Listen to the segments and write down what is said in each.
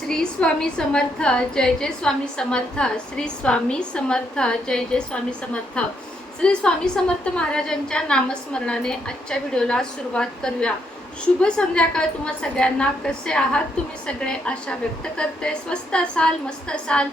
श्री स्वामी समर्थ जय जय स्वामी समर्थ श्री स्वामी समर्थ जय जय स्वामी समर्थ. श्री स्वामी समर्थ महाराजांच्या नामस्मरणाने आजच्या व्हिडिओला सुरुवात करूया. शुभ संध्याकाळ तुम्हा सगळ्यांना. कसे आहात तुम्ही सगळे? आशा व्यक्त करते. स्वस्त असाल मस्त असाल.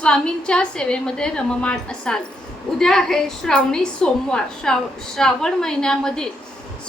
स्वामींच्या सेवेमध्ये रममाण असाल. उद्या आहे श्रावणी सोमवार. श्राव श्रावण महिन्यामध्ये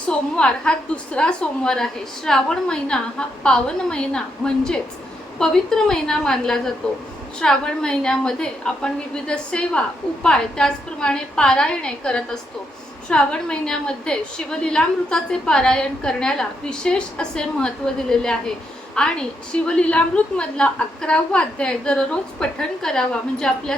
सोमवार हा दुसरा सोमवार आहे. श्रावण महिना हा पावन महिना म्हणजेच पवित्र महिना मानला जातो. श्रावण महिन्यामध्ये आपण विविध सेवा उपाय त्याचप्रमाणे पारायणे करत असतो. श्रावण महिन्यामध्ये शिवलीलामृताचे पारायण करण्याला विशेष असे महत्त्व दिलेले आहे. आणि शिवलीलामृतमधला अकरावा अध्याय दररोज पठण करावा म्हणजे आपल्या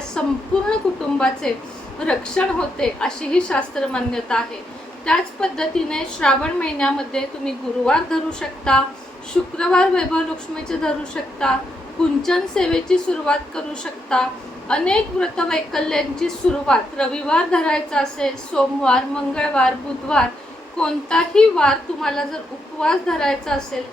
संपूर्ण कुटुंबाचे रक्षण होते अशी ही शास्त्र मान्यता आहे. त्याच पद्धतीने श्रावण महिन्यामध्ये तुम्ही गुरुवार धरू शकता शुक्रवार वैभव लक्ष्मीचे धरू शकता कुंचन सेवेची सुरुवात करू शकता. अनेक व्रत वैकल्यांची सुरुवात रविवार धरायचा असेल सोमवार मंगळवार बुधवार कोणताही वार तुम्हाला जर उपवास धरायचा असेल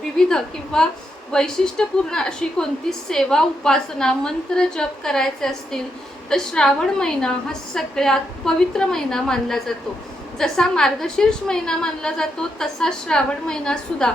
विविध किंवा वैशिष्ट्यपूर्ण अशी कोणती सेवा उपासना मंत्र जप करायचे असतील तर श्रावण महिना हा सगळ्यात पवित्र महिना मानला जातो. जसा मार्गशीर्ष महिना मानला जातो तसा श्रावण महिना सुद्धा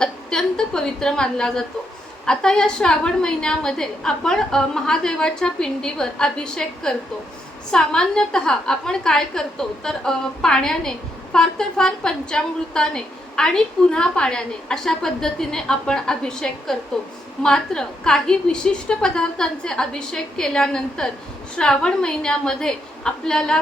अत्यंत पवित्र मानला जातो. आता या श्रावण महिन्यामध्ये आपण महादेवाच्या पिंडीवर अभिषेक करतो. सामान्यतः आपण काय करतो? तर पाण्याने फार तर फार पंचामृताने आणि पुन्हा पाण्याने अशा पद्धतीने आपण अभिषेक करतो. मात्र काही विशिष्ट पदार्थांचे अभिषेक केल्यानंतर श्रावण महिन्यामध्ये आपल्याला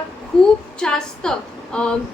खूप जास्त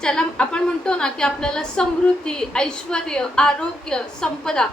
त्याला आपण म्हणतो ना की आपल्याला समृद्धी ऐश्वर आरोग्य संपदा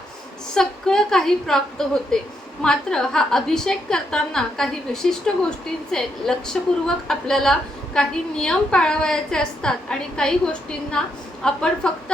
सगळं काही प्राप्त होते. मात्र हा अभिषेक करताना काही विशिष्ट गोष्टींचे लक्षपूर्वक आपल्याला काही नियम पाळवायचे असतात आणि काही गोष्टींना आपण फक्त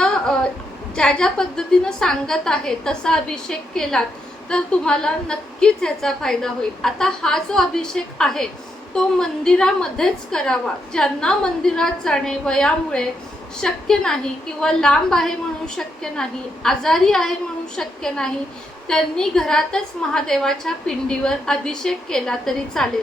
ज्या ज्या पद्धतीनं सांगत आहे तसा अभिषेक केलात तर तुम्हाला नक्कीच याचा फायदा होईल. आता हा जो अभिषेक आहे तो मंदिरामध्येच करावा. ज्यांना मंदिरात जाणे वयामुळे शक्य नाही किंवा लांब आहे म्हणून शक्य नाही आजारी आहे म्हणून शक्य नाही त्यांनी घरातच महादेवाच्या पिंडीवर अभिषेक केला तरी चालेल.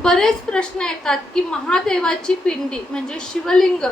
बरेच प्रश्न येतात की महादेवाची पिंडी म्हणजे शिवलिंग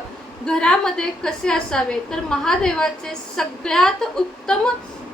घरामध्ये कसे असावे? तर महादेवाचे सगळ्यात उत्तम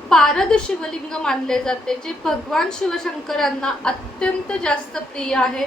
पारद शिवलिंग मानले जाते जे भगवान शिवशंकरांना अत्यंत जास्त प्रिय आहे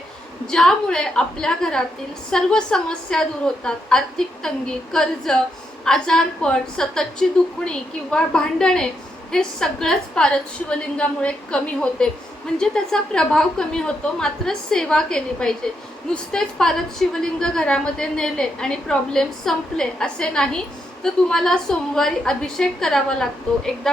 ज्यामुळे आपल्या घरातील सर्व समस्या दूर होतात. आर्थिक तंगी कर्ज आजारपण सततची दुखणी किंवा भांडणे हे सगळंच पारद शिवलिंगामुळे कमी होते. म्हणजे त्याचा प्रभाव कमी होतो मात्र सेवा केली पाहिजे. नुसतेच पारद शिवलिंग घरामध्ये नेले आणि प्रॉब्लेम संपले असे नाही तर तुम्हाला सोमवारी अभिषेक करावा लागतो. एकदा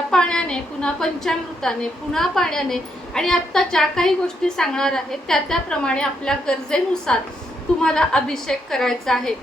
पाण्याने पुन्हा पंचामृताने पुन्हा पाण्याने आणि आत्ता ज्या काही गोष्टी सांगणार आहे त्या त्याप्रमाणे आपल्या गरजेनुसार तुम्हाला अभिषेक करायचा आहे.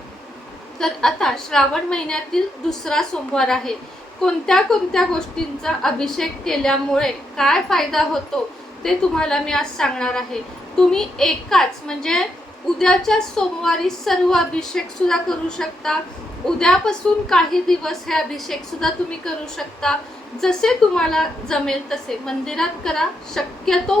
तर आता श्रावण महिन्यातील दुसरा सोमवार आहे. कोणत्या कोणत्या गोष्टींचा अभिषेक केल्यामुळे काय फायदा होतो ते तुम्हाला मी आज सांगणार आहे. तुम्ही एकाच म्हणजे उद्याच्या सोमवारी सर्व अभिषेक सुद्धा करू शकता. उद्यापासून काही दिवस हे अभिषेक सुद्धा तुम्ही करू शकता. जसे तुम्हाला जमेल तसे. मंदिरात करा. शक्यतो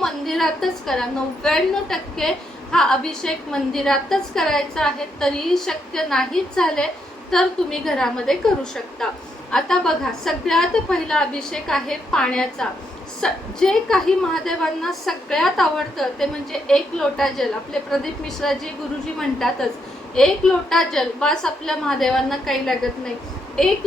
मंदिरातच करा. नव्याण्णव टक्के हा अभिषेक मंदिरातच करायचा आहे. तरीही शक्य नाहीच झाले तर तुम्ही घरामध्ये करू शकता. आता बघा सगळ्यात पहिला अभिषेक आहे पाण्याचा. स जे काही महादेवांना सगळ्यात आवडतं ते म्हणजे एक लोटा जल. आपले प्रदीप मिश्राजी गुरुजी म्हणतातच एक लोटा जल बस आपल्या महादेवांना काही लागत नाही. एक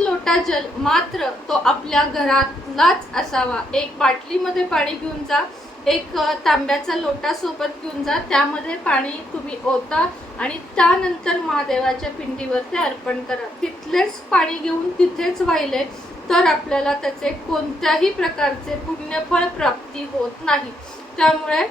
लोटा जल मात्र तो आपल्या घरातलाच असावा. एक बाटलीमध्ये पाणी घेऊन जा एक तांब्याचा लोटा सोबत घेऊन जा. त्यामध्ये पाणी तुम्ही ओता आणि त्यानंतर महादेवाच्या पिंडीवर ते अर्पण करा. तिथलेच पाणी घेऊन तिथेच वाहिले तर आपल्याला त्याचे कोणत्याही प्रकारचे पुण्यफळ प्राप्ती होत नाही. त्यामुळे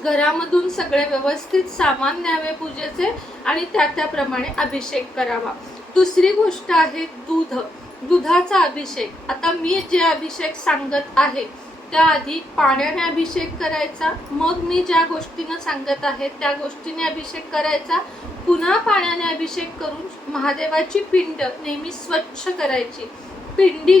घरामधून सगळे व्यवस्थित सामान न्यावे पूजेचे आणि त्या त्याप्रमाणे अभिषेक करावा. दुसरी गोष्ट आहे दूध. दुधाचा अभिषेक. आता मी जे अभिषेक सांगत आहे त्याआधी पाण्याने अभिषेक करायचा. मग मी ज्या गोष्टीनं सांगत आहे त्या गोष्टीने अभिषेक करायचा. पुन्हा पाण्याने अभिषेक करून महादेवाची पिंड नेहमी स्वच्छ करायची. पिंडी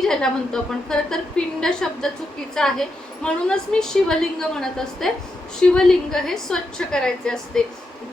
ज्याला म्हणतो आपण. खरं तर पिंड शब्द चुकीचा आहे. म्हणूनच मी शिवलिंग म्हणत असते. शिवलिंग हे स्वच्छ करायचे असते.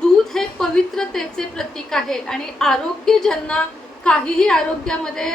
दूध हे पवित्रतेचे प्रतीक आहे आणि आरोग्य ज्यांना काहीही आरोग्यामध्ये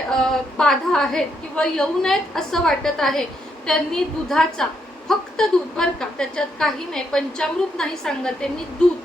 बाधा आहेत किंवा येऊ नयेत असं वाटत आहे त्यांनी दुधाचा फक्त दूध बरं का त्याच्यात काही नाही पंचामृत नाही सांगत आहे मी दूध.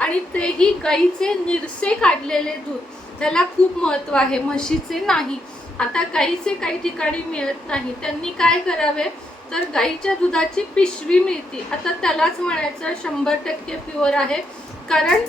आणि तेही गाईचे निरसे काढलेले दूध त्याला खूप महत्त्व आहे म्हशीचे नाही. आता गाईचे काही ठिकाणी मिळत नाही. त्यांनी काय करावे? तर गाईच्या दुधाची पिशवी मिळते. आता त्यालाच म्हणायचं शंभर टक्के प्युअर आहे. कारण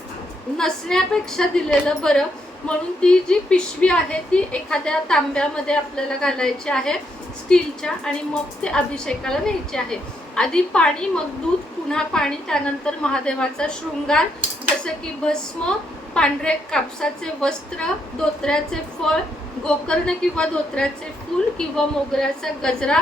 नसण्यापेक्षा दिलेलं बरं म्हणून ती जी पिशवी आहे ती एखाद्या तांब्यामध्ये आपल्याला घालायची आहे स्टीलच्या आणि मग ते अभिषेकाला न्यायचे आहे. आधी पाणी मग दूध पुन्हा पाणी त्यानंतर महादेवाचा शृंगार जसं की भस्म पांढरे कापसाचे वस्त्र धोत्र्याचे फळ गोकर्ण किंवा धोत्र्याचे फूल किंवा मोगऱ्याचा गजरा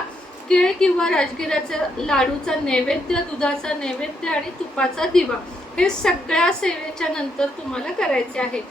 केळ किंवा राजगिराच्या लाडूचा नैवेद्य दुधाचा नैवेद्य आणि तुपाचा दिवा. हे सगळ्या सेवेच्या नंतर तुम्हाला करायचे आहे.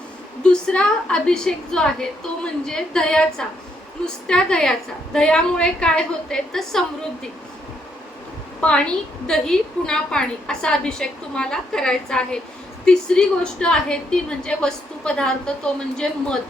दुसरा अभिषेक जो आहे तो म्हणजे दयाचा. नुसत्या दयाचा. दयामुळे काय होते तर समृद्धी. पाणी दही पुन्हा पाणी असा अभिषेक तुम्हाला करायचा आहे. तिसरी गोष्ट आहे ती म्हणजे वस्तू पदार्थ तो म्हणजे मध.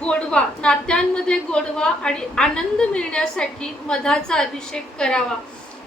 गोडवा. नात्यांमध्ये गोडवा आणि आनंद मिळण्यासाठी मधाचा अभिषेक करावा.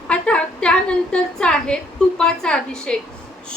आता त्यानंतरचा आहे तुपाचा अभिषेक.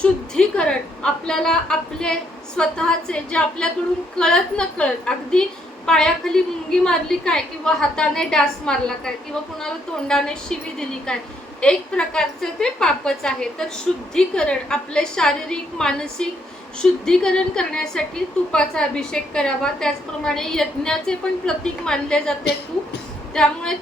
शुद्धीकरण. आपल्याला आपले स्वतःचे जे आपल्याकडून कळत न कळत अगदी पायाखाली मुंगी मारली काय किंवा हाताने डास मारला काय किंवा कुणाला तोंडाने शिवी दिली काय एक प्रकारचं ते पापच आहे. तर शुद्धीकरण आपले शारीरिक मानसिक शुद्धीकरण करण्यासाठी तुपाचा अभिषेक करावा. त्याचप्रमाणे यज्ञाचे पण प्रतीक मानले जाते तूप त्यामुळे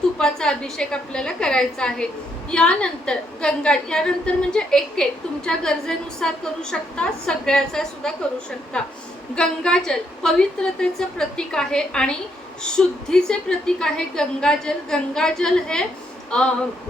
तुपाचा अभिषेक आपल्याला करायचा आहे. यानंतर गंगा यानंतर म्हणजे एक एक तुमच्या गरजेनुसार करू शकता सगळ्याचा सुद्धा करू शकता. गंगाजल पवित्रतेचं प्रतीक आहे आणि शुद्धीचे प्रतीक आहे गंगाजल. गंगाजल हे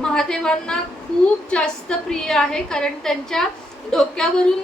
महादेवांना खूप जास्त प्रिय आहे कारण त्यांच्या डोक्यावरून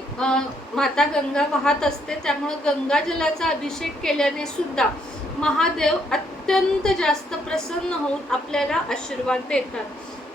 माता गंगा वाहत असते. त्यामुळे गंगाजलाचा अभिषेक केल्याने सुद्धा महादेव अत्यंत जास्त प्रसन्न होऊन आपल्याला आशीर्वाद देतात.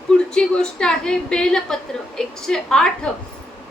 पुढची गोष्ट आहे बेलपत्र. एकशे आठ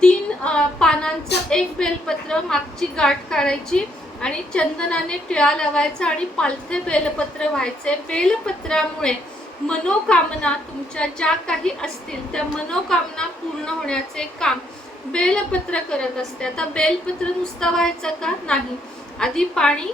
तीन पानांचं एक बेलपत्र मागची गाठ काढायची आणि चंदनाने टिळा लावायचा आणि पालथे बेलपत्र व्हायचे. बेलपत्रामुळे मनोकामना तुमच्या ज्या काही असतील त्या मनोकामना पूर्ण होण्याचे काम बेलपत्र करत असते. आता बेलपत्र नुसतं व्हायचं का? नाही. आधी पाणी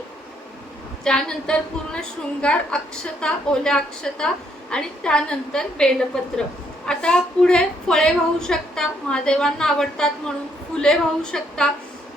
त्यानंतर पूर्ण शृंगार अक्षता ओल्या अक्षता आणि त्यानंतर बेलपत्र. आता पुढे फळे वाहू शकता महादेवांना आवडतात म्हणून फुले वाहू शकता.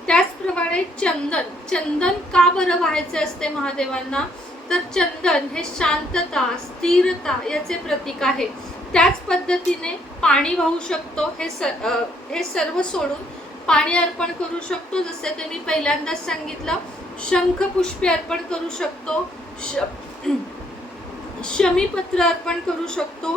त्याचप्रमाणे चंदन. चंदन का बरं व्हायचे असते महादेवांना? तर चंदन हे शांतता स्थिरता याचे प्रतीक आहे. त्याच पद्धतीने पाणी वाहू शकतो हे स हे सर्व सोडून पाणी अर्पण करू शकतो. जसे ते मी पहिल्यांदाच सांगितलं शंखपुष्पे अर्पण करू शकतो. श शमीपत्र अर्पण करू शकतो.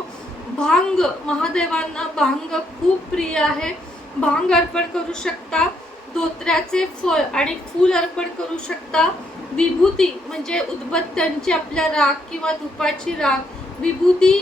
भांग महादेवांना भांग खूप प्रिय आहे. भांग अर्पण करू शकता. धोत्र्याचे फळ आणि फूल अर्पण करू शकता. विभूती म्हणजे उदबत्त्यांची आपल्या राग किंवा धुपाची राग. विभूती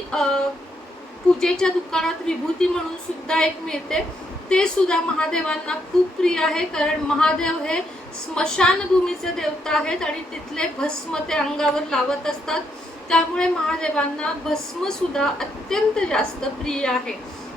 पूजेच्या दुकानात विभूती म्हणून सुद्धा एक मिळते. ते सुद्धा महादेवांना खूप प्रिय आहे कारण महादेव हे स्मशानभूमीचे देवता आहेत आणि तिथले भस्म ते अंगावर लावत असतात. त्यामुळे महादेवांना भस्म सुद्धा अत्यंत जास्त प्रिय आहे.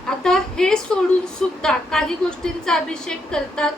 आता हे सोडून सुद्धा काही गोष्टींचा अभिषेक करतात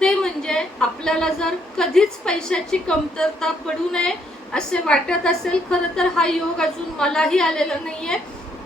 ते म्हणजे आपल्याला जर कधीच पैशाची कमतरता पडू नये असे वाटत असेल खरं तर हा योग अजून मलाही आलेला नाहीये.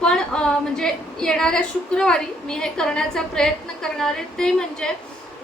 पण म्हणजे येणाऱ्या शुक्रवारी मी हे करण्याचा प्रयत्न करणार आहे. ते म्हणजे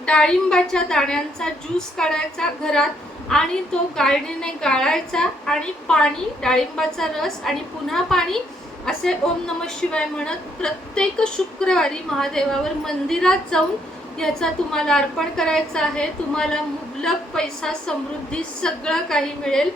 डाळिंबाच्या दाण्यांचा ज्यूस काढायचा घरात. आणि तो गाळणीने गाळायचा आणि पाणी डाळिंबाचा रस आणि पुन्हा पाणी असे ओम नम शिवाय म्हणत प्रत्येक शुक्रवारी महादेवावर मंदिरात जाऊन याचा तुम्हाला अर्पण करायचं आहे. तुम्हाला मुबलक पैसा समृद्धी सगळं काही मिळेल.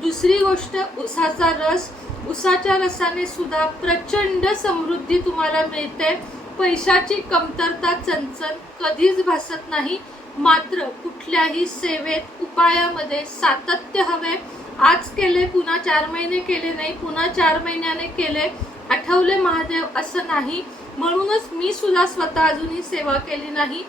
दुसरी गोष्ट उसाचा रस. उसाच्या रसाने सुद्धा प्रचंड समृद्धी तुम्हाला मिळते. पैशाची कमतरता चंचल कधीच भासत नाही. मात्र कुठल्याही सेवेत उपायामध्ये सातत्य हवे. आज केले पुन्हा चार महिने केले नाही पुन्हा चार महिन्याने केले. आठवले महादेव असं नाही. म्हणूनच मी सुद्धा स्वतः अजूनही सेवा केली नाही.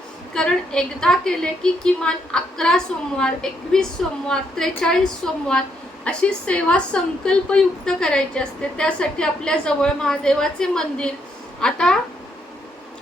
कारण एकदा केले की किमान अकरा सोमवार एकवीस सोमवार त्रेचाळीस सोमवार अशी सेवा संकल्पयुक्त करायची असते. त्यासाठी आपल्या जवळ महादेवाचे मंदिर. आता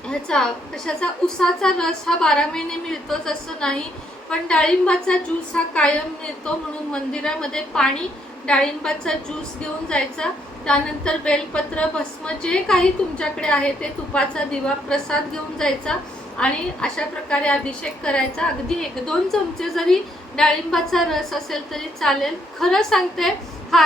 ह्याचा कशाचा उसाचा रस हा बारा महिने मिळतोच असं नाही. पण डाळिंबाचा ज्यूस हा कायम मिळतो म्हणून मंदिरामध्ये पाणी डाळिंबाचा ज्यूस घेऊन जायचा. त्यानंतर बेलपत्र भस्म जे काही तुमच्याकडे आहे ते तुपाचा दिवा प्रसाद घेऊन जायचा आणि अशा प्रकारे अभिषेक करायचा. अगदी एक दोन चमचे जरी डाळिंबाचा रस असेल तरी चालेल. खरं सांगते हा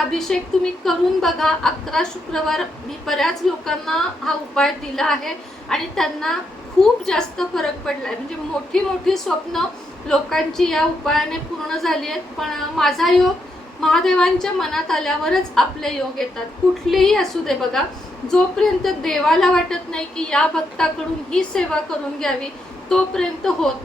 अभिषेक तुम्ही करून बघा. अकरा शुक्रवार मी बऱ्याच लोकांना हा उपाय दिला आहे आणि त्यांना खूप जास्त फरक पडलाय. म्हणजे मोठी मोठी स्वप्न लोकांची या उपायाने पूर्ण झाली आहेत. पण माझा योग महादेवांच्या मनात आल्यावरच आपले योग येतात. कुठलेही असू दे बघा. जोपर्यंत देवाला वाटत नाही की या भक्ताकडून ही सेवा करून घ्यावी तोपर्यंत होत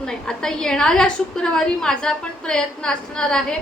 नाही. आता येणाऱ्या शुक्रवारी माझा पण प्रयत्न असणार आहे.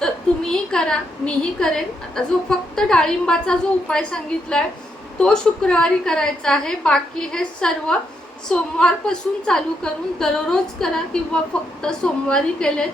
तर तुम्हीही करा मीही करेन. आता जो फक्त डाळिंबाचा जो उपाय सांगितलाय तो शुक्रवारी करायचा आहे. बाकी हे सर्व सोमवारपासून चालू करून दररोज करा किंवा फक्त सोमवारी केले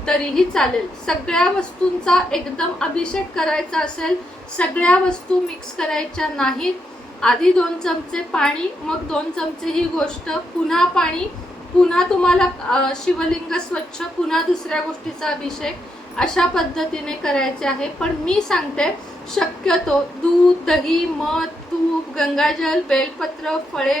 तरीही चालेल. सगळ्या वस्तूंचा एकदम अभिषेक करायचा असेल सगळ्या वस्तू मिक्स करायच्या नाहीत. आधी दोन चमचे पाणी मग दोन चमचे ही गोष्ट पुन्हा पाणी पुन्हा तुम्हाला शिवलिंग स्वच्छ पुन्हा दुसऱ्या गोष्टीचा अभिषेक. अशा पद्धतीने करायचे आहे. पण मी सांगते शक्यतो दूध दही मध तूप गंगाजल बेलपत्र फळे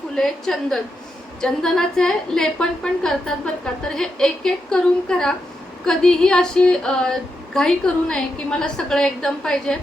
फुले चंदन. चंदनाचे लेपन पण करतात बरं का. तर हे एक एक करून करा. कधीही अशी घाई करू नये की मला सगळं एकदम पाहिजे.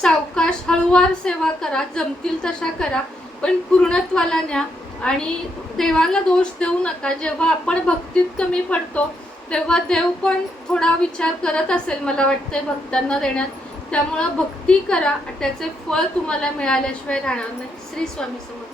सावकाश हळूवार सेवा करा. जमतील तशा करा. पण पूर्णत्वाला न्या. आणि देवाला दोष देऊ नका. जेव्हा आपण भक्तीत कमी पडतो तेव्हा देव पण थोडा विचार करत असेल मला वाटतंय भक्तांना देण्यात. त्यामुळं भक्ती करा त्याचे फळ तुम्हाला मिळाल्याशिवाय राहणार नाही. श्री स्वामी समर्थ.